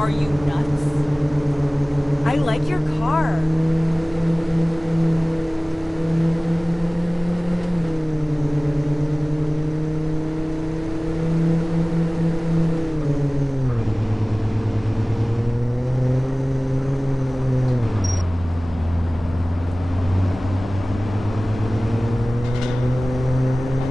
Are you nuts? I like your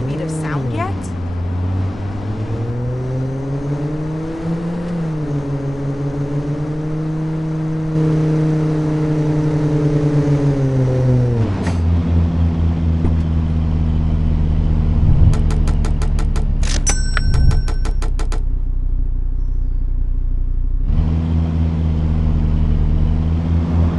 speed of sound yet?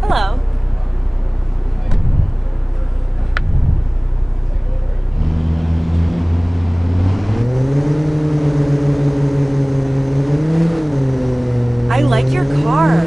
Hello. I like your car.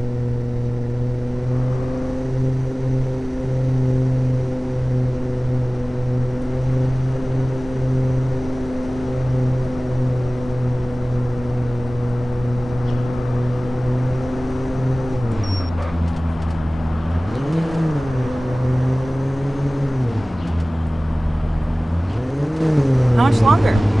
longer.